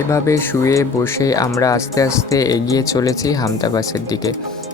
এভাবে শুয়ে বসে আমরা আস্তে আস্তে এগিয়ে চলেছি হামদাবাসের দিকে।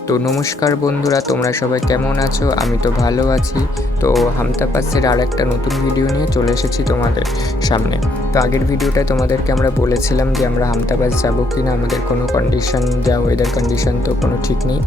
তো নমস্কার বন্ধুরা, তোমরা সবাই কেমন আছো? আমি তো ভালো আছি। তো হামতা পাসের আর একটা নতুন ভিডিও নিয়ে চলে এসেছি তোমাদের সামনে। তো আগের ভিডিওটায় তোমাদেরকে আমরা বলেছিলাম যে আমরা হামতা বাস যাব কি না আমাদের কোনো কন্ডিশন যা ওয়েদার কন্ডিশন তো কোনো ঠিক নেই।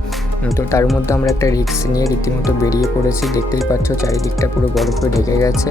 তো তার মধ্যে আমরা একটা রিস্ক নিয়ে রীতিমতো বেরিয়ে পড়েছি। দেখতেই পাচ্ছ চারিদিকটা পুরো বরফে ঢেকে গেছে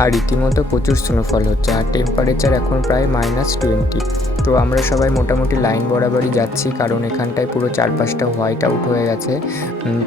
আর রীতিমতো প্রচুর স্নোফল হচ্ছে আর টেম্পারেচার এখন প্রায় মাইনাস টোয়েন্টি তো আমরা সবাই মোটামুটি লাইন বরাবরই যাচ্ছি কারণ এখানটায় পুরো চারপাশটা হোয়াইট আউট হয়ে গেছে।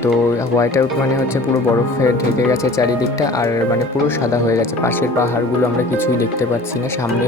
তো হোয়াইট আউট মানে হচ্ছে পুরো বরফে ঢেকে গেছে চারিদিকটা আর মানে পুরো সাদা হয়ে গেছে। পাশের পাহাড়গুলো আমরা কিছুই দেখতে পাচ্ছি না। সামনে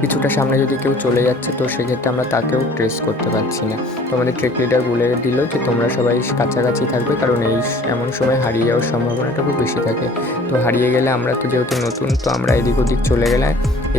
কিছুটা সামনে যদি কেউ চলে যাচ্ছে তো সেক্ষেত্রে আমরা তাকেও ট্রেস করতে পারছি না। তো আমাদের ট্রেক লিডার বলে দিল যে তোমরা সবাই কাছাকাছি থাকবে কারণ এই এমন সময় হারিয়ে যাওয়ার সম্ভাবনাটা খুব বেশি থাকে। তো হারিয়ে গেলে আমরা তো যেহেতু নতুন তো আমরা এদিক ওদিক চলে গেলে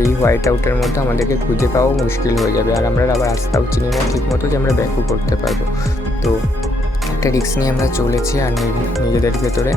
এই হোয়াইট আউটের মধ্যে আমাদেরকে খুঁজে পাওয়াও মুশকিল হয়ে যাবে। আর আমরা আবার রাস্তাও চিনি না ঠিক মতো যে আমরা ব্যাকও করতে পারব। তো একটা রিক্স নিয়ে আমরা চলেছি আর নিজেদের ভেতরে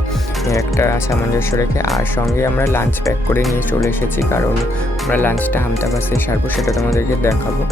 একটা সামঞ্জস্য রেখে। আর সঙ্গে আমরা লাঞ্চ প্যাক করে নিয়ে চলে এসেছি, কারণ আমরা লাঞ্চটা হামতা বাসে সারবো সেটা তোমাদেরকে দেখাবো।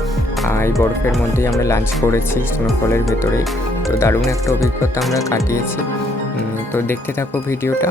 আর এই বরফের মধ্যেই আমরা লাঞ্চ করেছি স্নোফলের ভেতরেই। তো দারুণ একটা অভিজ্ঞতা আমরা কাটিয়েছি। তো দেখতে থাকো ভিডিওটা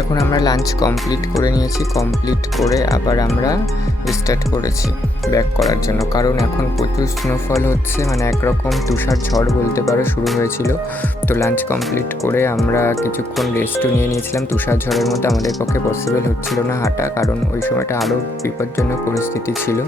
এখন আমরা লাঞ্চ কমপ্লিট করে নিয়েছি কমপ্লিট করে আবার আমরা স্টার্ট করেছি ব্যাক করার জন্য। কারণ এখন প্রচুর স্নোফল হচ্ছে মানে একরকম তুষার ঝড় বলতে পারো শুরু হয়েছিল। তো লাঞ্চ কমপ্লিট করে আমরা কিছুক্ষণ রেস্টও নিয়ে নিয়েছিলাম। তুষার ঝড়ের মধ্যে আমাদের পক্ষে পসিবল হচ্ছিল না হাঁটা, কারণ ওই সময়টা আরও বিপজ্জনক পরিস্থিতি ছিল।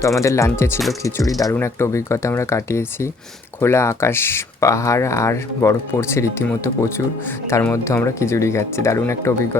তো আমাদের লাঞ্চে ছিল খিচুড়ি, দারুণ একটা অভিজ্ঞতা আমরা কাটিয়েছি। খোলা আকাশ, পাহাড় আর বরফ পড়ছে রীতিমতো প্রচুর, তার মধ্যে আমরা খিচুড়ি খাচ্ছি, দারুণ একটা অভিজ্ঞতা।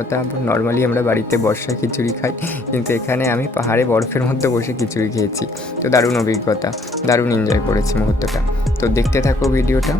নর্মালি আমরা বাড়িতে বর্ষায় খিচুড়ি খাই, কিন্তু এখানে আমি পাহাড়ে বরফের মধ্যে বসে খিচুড়ি খেয়েছি। তো দারুণ অভিজ্ঞতা, দারুণ এনজয় করেছি মুহূর্তটা। তো দেখতে থাকো ভিডিওটা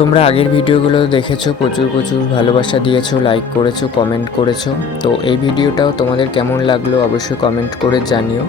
তোমরা আগের ভিডিওগুলো দেখেছ, প্রচুর প্রচুর ভালোবাসা দিয়েছ লাইক করেছ কমেন্ট করেছ। তো এই ভিডিওটাও তোমাদের কেমন লাগল অবশ্যই কমেন্ট করে জানিও।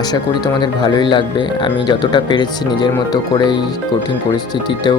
আশা করি তোমাদের ভালোই লাগবে। আমি যতটা পেরেছি নিজের মতো করে এই কঠিন পরিস্থিতিতেও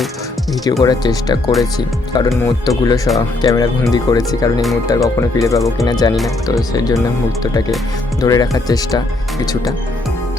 ভিডিও করার চেষ্টা করেছি। কারণ মুহূর্তগুলো সব ক্যামেরা বন্দি করেছি, কারণ এই মুহূর্তে কখনো ফিরে পাবো কিনা জানি না। তো সেই জন্য মুহূর্তটাকে ধরে রাখার চেষ্টা কিছুটা।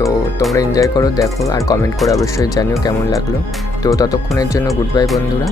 তো তোমরা এনজয় করো, দেখো আর কমেন্ট করে অবশ্যই জানিও কেমন লাগল। তো ততক্ষণের জন্য গুড বাই বন্ধুরা।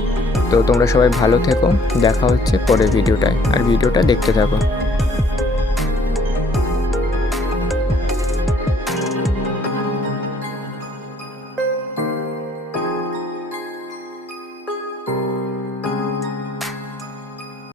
তো তোমরা সবাই ভালো থেকো, দেখা হচ্ছে পরের ভিডিওটায় আর ভিডিওটা দেখতে থাকো।